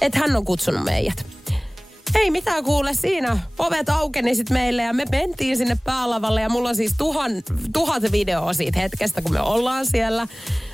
että hän on kutsunut meidät. Ei mitään kuule siinä. Ovet aukeni sit meille ja me mentiin sinne päälavalle ja mulla on siis tuhan, tuhat videoa siitä hetkestä, kun me ollaan siellä.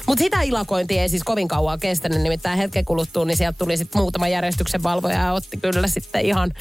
Mutta sitä ilakointia ei siis kovin kauan kestänyt, nimittäin hetken kuluttua, niin sieltä tuli sitten muutama järjestyksen valvoja ja otti kyllä sitten ihan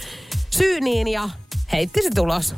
syyniin ja heitti se tulos.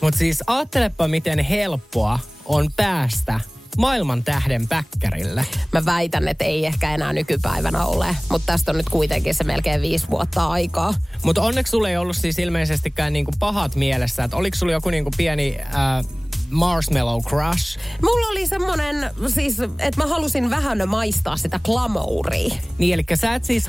Mutta siis ajattelepa, miten helppoa on päästä maailman tähden päkkärille. Mä väitän, että ei ehkä enää nykypäivänä ole, mutta tästä on nyt kuitenkin se melkein viisi vuotta aikaa. Mutta onneksi sulla ei ollut siis ilmeisestikään niinku pahat mielessä. Että oliko sulla joku niinku pieni äh, marshmallow crush? Mulla oli semmonen, siis, että mä halusin vähän maistaa sitä glamouria. Niin, eli sä et siis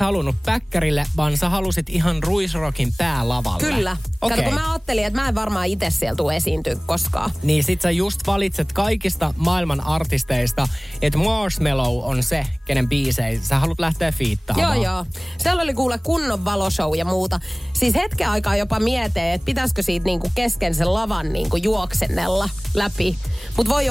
halunnut päkkärille, vaan sä halusit ihan ruisrokin päälavalle. Kyllä. Okei. Kato, kun mä ajattelin, että mä en varmaan itse siellä tule esiintyä koskaan. Niin sit sä just valitset kaikista maailman artisteista, että Marshmallow on se, kenen biisei sä haluat lähteä fiittaamaan. Joo, joo. Siellä oli kuule kunnon valoshow ja muuta. Siis hetken aikaa jopa mietin, että pitäisikö siitä niinku kesken sen lavan niinku juoksennella läpi. Mutta voi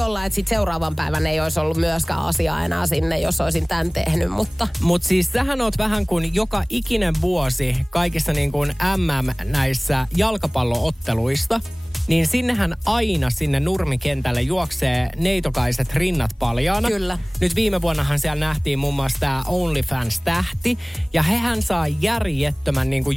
olla, että sit seuraavan päivän ei olisi ollut myöskään asiaa enää sinne, jos olisin tämän tehnyt, mutta... Mutta siis sähän oot vähän kuin joka ikinen vuosi kaikissa niin kuin MM näissä jalkapallootteluista. Niin sinnehän aina sinne nurmikentälle juoksee neitokaiset rinnat paljaana. Kyllä. Nyt viime vuonnahan siellä nähtiin muun muassa tämä OnlyFans-tähti. Ja hehän saa järjettömän niin kuin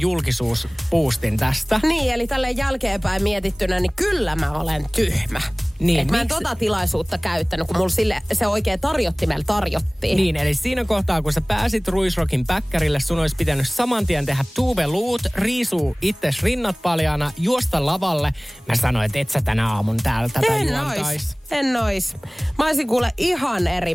julkisuuspuustin tästä. Niin, eli tälle jälkeenpäin mietittynä, niin kyllä mä olen tyhmä. Niin, Et mä en miksi- tota tilaisuutta käyttänyt, kun mulla sille, se oikein tarjottimella tarjottiin. Niin, eli siinä kohtaa, kun sä pääsit Ruisrokin päkkärille, sun olisi pitänyt saman tien tehdä Tuve Luut, riisuu itses rinnat paljaana, juosta lavalle. Mä sanoin, että et sä tänä aamun täällä tätä En juontais. ois. En ois. Mä olisin kuule ihan eri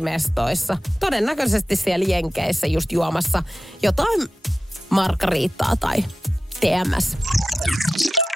mestoissa. Todennäköisesti siellä Jenkeissä just juomassa jotain margariittaa tai TMS.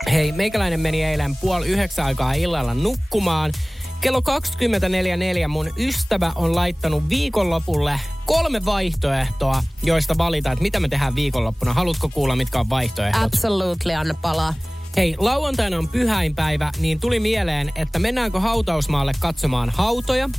Hei, meikäläinen meni eilen puoli yhdeksän aikaa illalla nukkumaan. Kello 24.04 mun ystävä on laittanut viikonlopulle kolme vaihtoehtoa, joista valita, että mitä me tehdään viikonloppuna. Haluatko kuulla, mitkä on vaihtoehdot? Absolutely, anna palaa. Hei, lauantaina on pyhäinpäivä, niin tuli mieleen, että mennäänkö hautausmaalle katsomaan hautoja.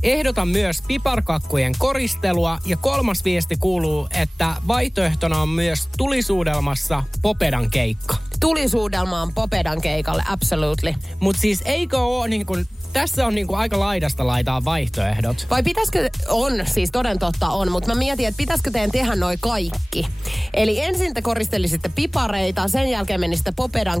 Ehdotan myös piparkakkujen koristelua ja kolmas viesti kuuluu, että vaihtoehtona on myös tulisuudelmassa Popedan keikka. Tulisuudelmaan Popedan keikalle, absolutely. Mutta siis eikö ole niin kuin, tässä on niin kuin aika laidasta laitaa vaihtoehdot. Vai pitäisikö, on, siis toden totta on, mutta mä mietin, että pitäisikö teidän tehdä noi kaikki. Eli ensin te koristelisitte pipareita, sen jälkeen menisitte Popedan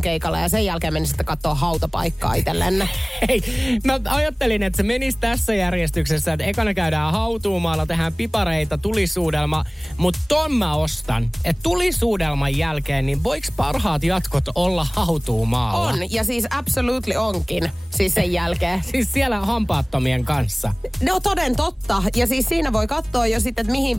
keikalle ja sen jälkeen menisitte katsoa hautapaikkaa itsellenne. Hei, mä ajattelin, että se menisi tässä järjestyksessä, että ekana käydään hautuumaalla, tehdään pipareita, tulisuudelma, mutta ton mä ostan, että tulisuudelman jälkeen, niin voiko parhaat jatkot olla hautuumaalla? On, ja siis absolutely onkin, siis sen jälkeen. Siis siellä hampaattomien kanssa. No toden totta. Ja siis siinä voi katsoa jo sitten, että mihin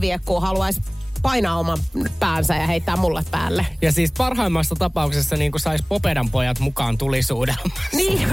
viekkuun haluaisi painaa oman päänsä ja heittää mulle päälle. Ja siis parhaimmassa tapauksessa niin kuin sais Popedan pojat mukaan tulisuudelmaan. Niin,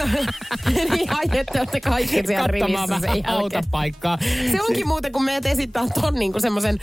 niin ai, että olette kaikki siellä rivissä Katsomaan sen hautapaikkaa. Se onkin muuten, kun meidät esittää ton niinku semmoisen,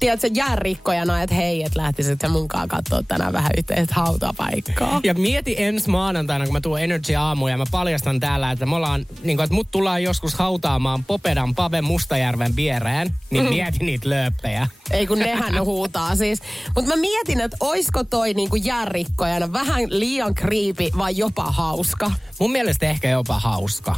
tiedätkö, jäärikkojana, että hei, että lähtisit sä munkaan katsoa tänään vähän yhteistä hautapaikkaa. Ja mieti ensi maanantaina, kun mä tuun Energy aamu ja mä paljastan täällä, että me ollaan, niin kuin, että mut tullaan joskus hautaamaan Popedan Pave Mustajärven viereen, niin Mm. mieti niitä lööppejä. Ei kun nehän huutaa siis. Mutta mä mietin, että oisko toi niinku jäärikkojana vähän liian kriipi vai jopa hauska. Mun mielestä ehkä jopa hauska.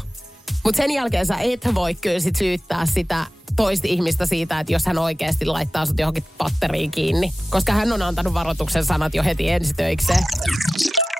Mutta sen jälkeen sä et voi kyllä sit syyttää sitä toista ihmistä siitä, että jos hän oikeasti laittaa sut johonkin patteriin kiinni. Koska hän on antanut varoituksen sanat jo heti ensitöikseen.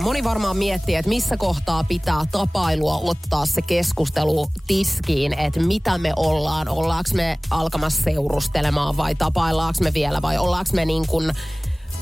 Moni varmaan miettii, että missä kohtaa pitää tapailua ottaa se keskustelu tiskiin, että mitä me ollaan. Ollaanko me alkamassa seurustelemaan vai tapaillaanko me vielä vai ollaanko me niin kuin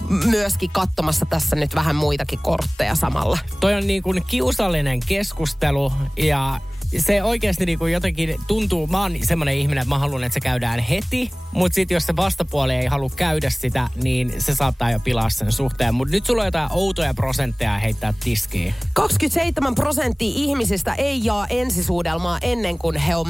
myöskin katsomassa tässä nyt vähän muitakin kortteja samalla. Toi on niin kuin kiusallinen keskustelu ja se oikeasti niinku jotenkin tuntuu, mä oon semmoinen ihminen, että mä haluan, että se käydään heti, mutta sitten jos se vastapuoli ei halua käydä sitä, niin se saattaa jo pilaa sen suhteen. Mutta nyt sulla on jotain outoja prosentteja heittää tiskiin. 27 prosenttia ihmisistä ei jaa ensisuudelmaa ennen kuin he on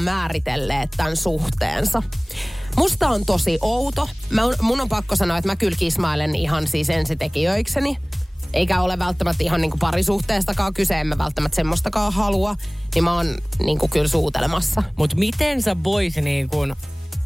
määritelleet tämän suhteensa. Musta on tosi outo. Mä, mun on pakko sanoa, että mä kyllä kismailen ihan siis ensitekijöikseni. Eikä ole välttämättä ihan niinku parisuhteestakaan kyse, en mä välttämättä semmoistakaan halua. Niin mä oon niinku kyllä suutelemassa. Mutta miten sä vois niin kuin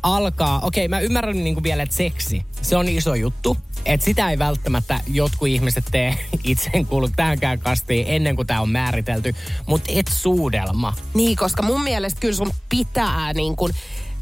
alkaa, okei mä ymmärrän niin kuin vielä, että seksi, se on iso juttu. Että sitä ei välttämättä jotkut ihmiset tee itse kuulu tähänkään kastiin ennen kuin tämä on määritelty. Mutta et suudelma. Niin, koska mun mielestä kyllä sun pitää niin kuin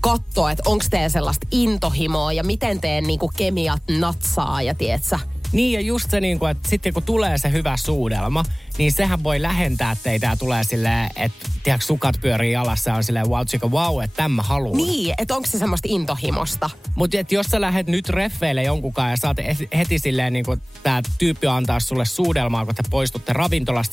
katsoa, että onko teillä sellaista intohimoa ja miten teen niin kuin kemiat natsaa ja tietsä. Niin ja just se, niin kuin, että sitten kun tulee se hyvä suudelma, niin sehän voi lähentää teitä ja tulee silleen, että tiedätkö, sukat pyörii jalassa ja on silleen wow, chika, wow, että tämä haluan. Niin, että onko se semmoista intohimosta. Mutta jos sä lähdet nyt reffeille jonkunkaan ja saat heti silleen niin kuin tää tyyppi antaa sulle suudelmaa, kun te poistutte ravintolasta,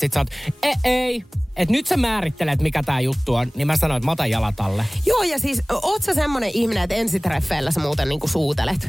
sit sä oot, ei, ei, että nyt sä määrittelet, mikä tää juttu on, niin mä sanoin, että mä otan jalat alle. Joo, ja siis oot sä semmonen ihminen, että ensitreffeillä sä muuten niinku suutelet?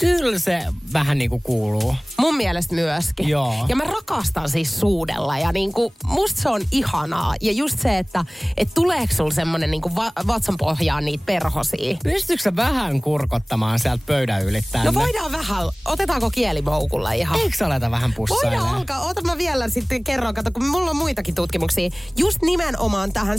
Kyllä se vähän niin kuin kuuluu. Mun mielestä myöskin. Joo. Ja mä rakastan siis suudella ja niinku, musta se on ihanaa. Ja just se, että et tuleeko sulla semmonen niinku va- vatsan pohjaan niitä perhosia. Pystytkö sä vähän kurkottamaan sieltä pöydän yli tänne? No voidaan vähän, otetaanko kielimoukulla ihan? Eikö sä aleta vähän pussailemaan? Voidaan alkaa. Ota mä vielä sitten kerron, kato, kun mulla on muitakin tutkimuksia. Just nimenomaan tähän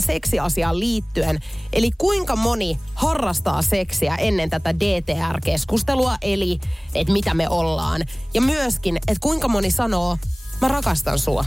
seksiasiaan liittyen. Eli kuinka moni harrastaa seksiä ennen tätä DTR-keskustelua, eli että mitä me ollaan. Ja myöskin, että kuinka moni sanoo, mä rakastan sua.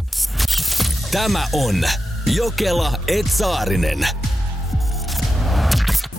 Tämä on Jokela Etsaarinen.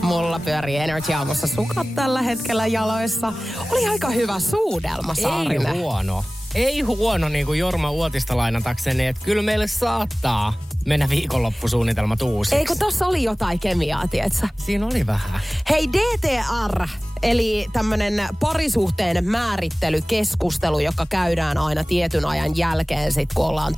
Mulla pyörii Energy Aamussa sukat tällä hetkellä jaloissa. Oli aika hyvä suudelma, Saarinen. Ei huono. Ei huono niin kuin Jorma Uotista lainatakseni, että kyllä meille saattaa mennä viikonloppusuunnitelmat uusiksi. Eikö tossa oli jotain kemiaa, tietsä? Siinä oli vähän. Hei, DTR, eli tämmönen parisuhteen määrittelykeskustelu, joka käydään aina tietyn ajan jälkeen, sit kun ollaan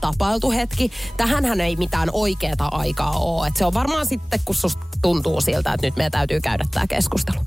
tapailtu hetki. Tähänhän ei mitään oikeeta aikaa ole. Et se on varmaan sitten, kun susta tuntuu siltä, että nyt meidän täytyy käydä tämä keskustelu.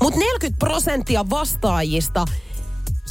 Mutta 40 prosenttia vastaajista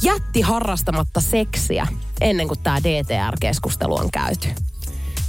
jätti harrastamatta seksiä ennen kuin tämä DTR-keskustelu on käyty.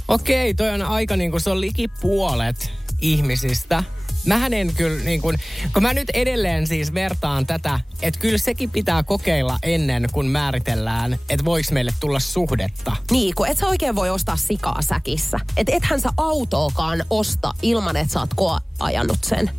Okei, toi on aika niin kuin, se on liki puolet ihmisistä. Mähän en kyllä niin kuin, kun mä nyt edelleen siis vertaan tätä, että kyllä sekin pitää kokeilla ennen kuin määritellään, että voiko meille tulla suhdetta. Niin, kun et sä oikein voi ostaa sikaa säkissä. Et ethän sä autoakaan osta ilman, että sä oot koeajanut sen.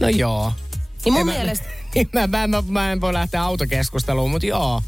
No joo. Niin mun En mielestä, Mä, mä, mä, mä en voi lähteä autokeskusteluun, mutta joo.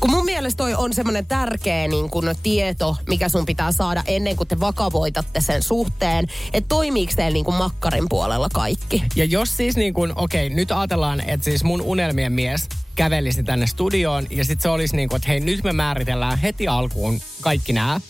kun mun mielestä toi on semmoinen tärkeä niin kun tieto, mikä sun pitää saada ennen kuin te vakavoitatte sen suhteen, että toimiiko teillä niin kuin makkarin puolella kaikki. Ja jos siis niin kuin, okei, nyt ajatellaan, että siis mun unelmien mies kävelisi tänne studioon ja sitten se olisi niin kuin, että hei, nyt me määritellään heti alkuun kaikki nämä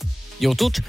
jutut,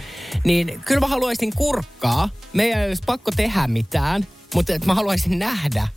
niin kyllä mä haluaisin kurkkaa. Meidän ei olisi pakko tehdä mitään, mutta että mä haluaisin nähdä.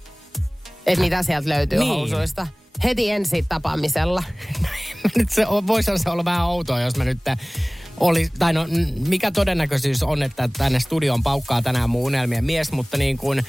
Että mitä sieltä löytyy Niin. housuista. Heti ensi tapaamisella. Nyt se on- voisihan se olla vähän outoa, jos mä nyt oli, tai no, mikä todennäköisyys on, että tänne studioon paukkaa tänään mun unelmien mies, mutta niin kuin,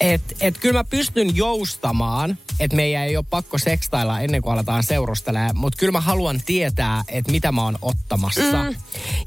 et, et kyllä mä pystyn joustamaan, että meidän ei ole pakko sekstailla ennen kuin aletaan seurustelemaan, mutta kyllä mä haluan tietää, että mitä mä oon ottamassa. Mm.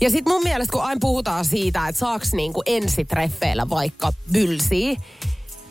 Ja sit mun mielestä, kun aina puhutaan siitä, että saaks niinku ensitreffeillä vaikka bylsiä,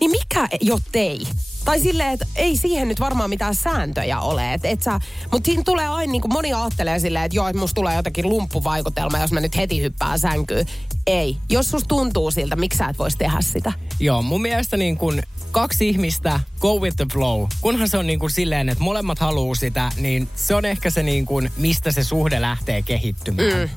niin mikä jo tei? Tai silleen, että ei siihen nyt varmaan mitään sääntöjä ole. Et, et sä, mutta siinä tulee aina, niin kuin moni ajattelee silleen, että joo, että musta tulee jotakin lumppuvaikutelma, jos mä nyt heti hyppään sänkyyn. Ei. Jos susta tuntuu siltä, miksi sä et voisi tehdä sitä? Joo, mun mielestä niin kun kaksi ihmistä, go with the flow. Kunhan se on niin kuin silleen, että molemmat haluaa sitä, niin se on ehkä se niin kuin, mistä se suhde lähtee kehittymään. Mm.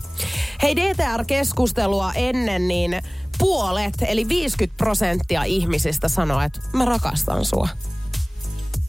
Hei, DTR-keskustelua ennen, niin puolet, eli 50 prosenttia ihmisistä sanoo, että mä rakastan sua.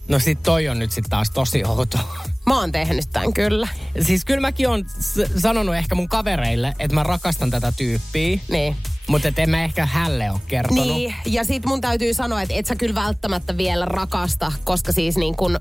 No sit toi on nyt sit taas tosi outo. Mä oon tehnyt tämän kyllä. Siis kyllä mäkin on s- sanonut ehkä mun kavereille, että mä rakastan tätä tyyppiä. Niin. Mutta et en mä ehkä hälle ole kertonut. Niin, ja sit mun täytyy sanoa, että et sä kyllä välttämättä vielä rakasta, koska siis niin kun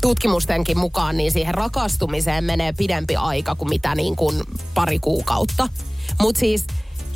tutkimustenkin mukaan, niin siihen rakastumiseen menee pidempi aika kuin mitä niin kuin pari kuukautta. Mutta siis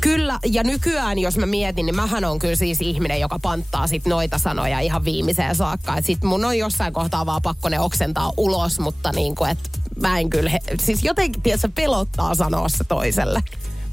Kyllä, ja nykyään jos mä mietin, niin mähän on kyllä siis ihminen, joka panttaa sit noita sanoja ihan viimeiseen saakka. Et sit mun on jossain kohtaa vaan pakko ne oksentaa ulos, mutta niin kuin, et mä en kyllä, he, siis jotenkin tiedä, pelottaa sanoa se toiselle.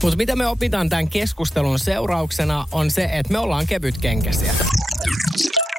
Mutta mitä me opitaan tämän keskustelun seurauksena on se, että me ollaan kevytkenkäisiä.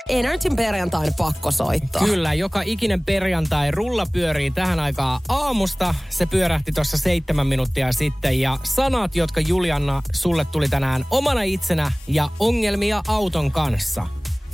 Energyn perjantain pakko soittaa. Kyllä, joka ikinen perjantai rulla pyörii tähän aikaan aamusta. Se pyörähti tuossa seitsemän minuuttia sitten. Ja sanat, jotka Julianna sulle tuli tänään omana itsenä ja ongelmia auton kanssa.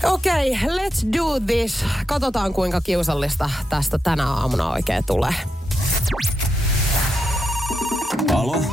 Okei, okay, let's do this. Katsotaan kuinka kiusallista tästä tänä aamuna oikein tulee. Alo?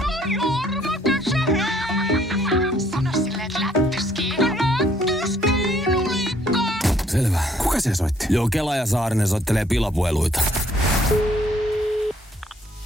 Se soitti? Joo, Kela ja Saarinen soittelee pilapueluita.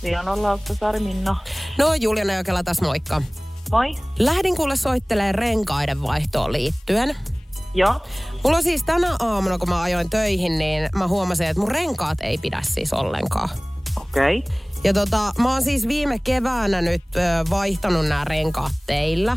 Vianon Lauttasaari Minna. No Juliana Jokela tässä moikka. Moi. Lähdin kuule soittelee renkaiden vaihtoon liittyen. Joo. Mulla siis tänä aamuna, kun mä ajoin töihin, niin mä huomasin, että mun renkaat ei pidä siis ollenkaan. Okei. Okay. Ja tota, mä oon siis viime keväänä nyt ö, vaihtanut nämä renkaat teillä.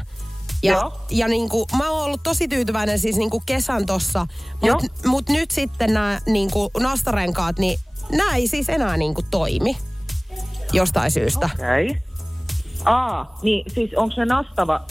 Ja, Joo. ja niinku, mä oon ollut tosi tyytyväinen siis niinku kesän tossa. Joo. Mut, mut nyt sitten nämä niinku nastarenkaat, niin nämä ei siis enää niinku toimi. Jostain syystä. Okei. Okay. Aa, niin siis onko se nastava?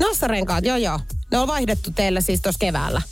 Nastarenkaat, joo joo. Ne on vaihdettu teille siis tuossa keväällä.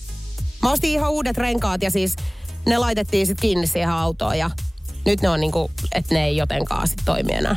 Mä ostin ihan uudet renkaat ja siis ne laitettiin sitten kiinni siihen autoon ja nyt ne on niinku, että ne ei jotenkaan sit toimi enää.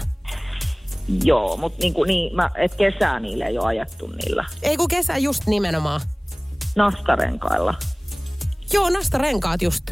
Joo, mutta niinku, niin, mä, et kesää niille ei ole ajettu niillä. Ei kun kesä just nimenomaan. Nastarenkailla. Joo, nastarenkaat just.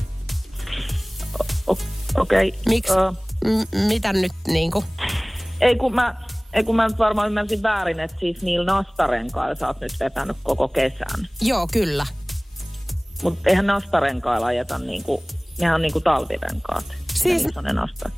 Okei. Okay. Miksi? M- mitä nyt niinku? Ei kun mä, ei kun mä nyt varmaan ymmärsin väärin, että siis niillä nastarenkailla sä oot nyt vetänyt koko kesän. Joo, kyllä. Mutta eihän nastarenkailla ajeta niinku, nehän on niinku talvirenkaat. Siis- Ja niissä on ne.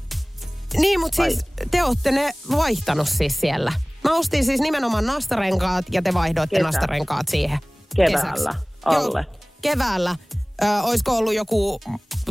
Niin, mutta siis te olette ne vaihtanut siis siellä. Mä ostin siis nimenomaan nastarenkaat ja te vaihdoitte Kesä. nastarenkaat siihen. Keväällä kesäksi. alle. Joo, keväällä. Ö, olisiko ollut joku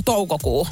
toukokuu?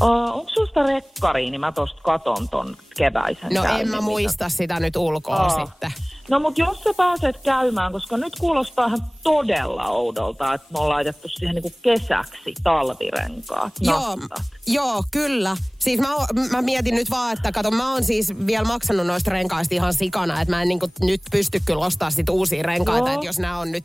Uh, onko susta rekkari, niin mä tosta katon ton keväisen No en mä mitä- muista sitä nyt ulkoa Aa. sitten. No mutta jos sä pääset käymään, koska nyt kuulostaa ihan todella oudolta, että me ollaan laitettu siihen niinku kesäksi talvirenkaat, Joo, joo, kyllä. Siis mä, mä mietin nyt vaan, että kato, mä oon siis vielä maksanut noista renkaista ihan sikana, että mä en niinku nyt pysty kyllä ostaa sit uusia renkaita, että jos nämä on nyt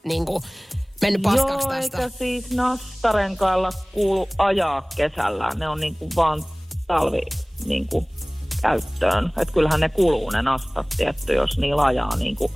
niinku mennyt paskaksi Joo, tästä. eikä siis nastarenkailla kuulu ajaa kesällä. Ne on niinku vaan talvi niinku käyttöön. Että kyllähän ne kuluu ne nastat tietty, jos niillä ajaa niinku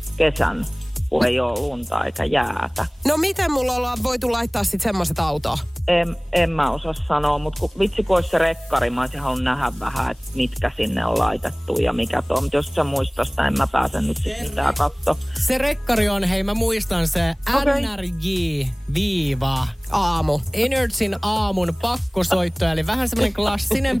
kesän, kun ei ole lunta eikä jäätä. No miten mulla ollaan voitu laittaa sit semmoiset autoa? En, en mä osaa sanoa, mutta kun, vitsi kun olisi se rekkari, mä olisin halunnut nähdä vähän, että mitkä sinne on laitettu ja mikä tuo. Mutta jos sä muistaa sitä, en mä pääse nyt sit mitään katsoa. Se rekkari on, hei mä muistan se Okei. NRJ viiva aamu. Energyn aamun pakkosoitto, eli vähän semmoinen klassinen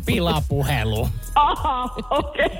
pilapuhelu. Aha, okei.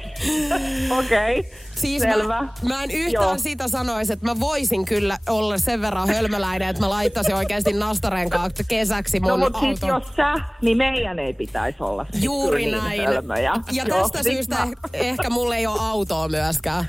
Okei, Siis selvä. Mä, mä en yhtään Joo. sitä sanoisi, että mä voisin kyllä olla sen verran hölmöläinen, että mä laittaisin oikeasti nastarenkaat kesäksi mun No mutta siis jos sä, niin meidän ei pitäisi olla Juuri niin näin. hölmöjä. Ja Joo, tästä syystä mä- eh- ehkä mulla ei ole autoa myöskään.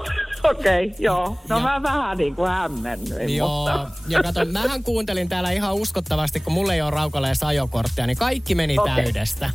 Okei, okay, joo. No mä vähän niin kuin hämmennyin, Joo, mutta... ja kato, mähän kuuntelin täällä ihan uskottavasti, kun mulla ei ole raukaleessa ajokorttia, niin kaikki meni Okei. täydestä.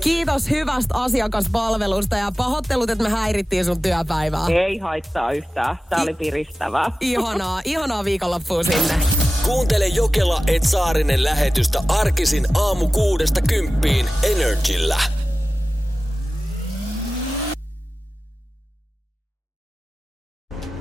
Kiitos hyvästä asiakaspalvelusta ja pahoittelut, että me häirittiin sun työpäivää. Ei haittaa yhtään. Tää oli piristävää. Ihanaa, ihanaa viikonloppua sinne. Kuuntele Jokela et Saarinen lähetystä arkisin aamu kuudesta kymppiin Energillä.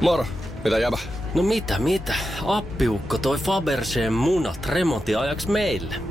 Moro, mitä jäbä? No mitä, mitä? Appiukko toi Faberseen munat remontiajaksi meille.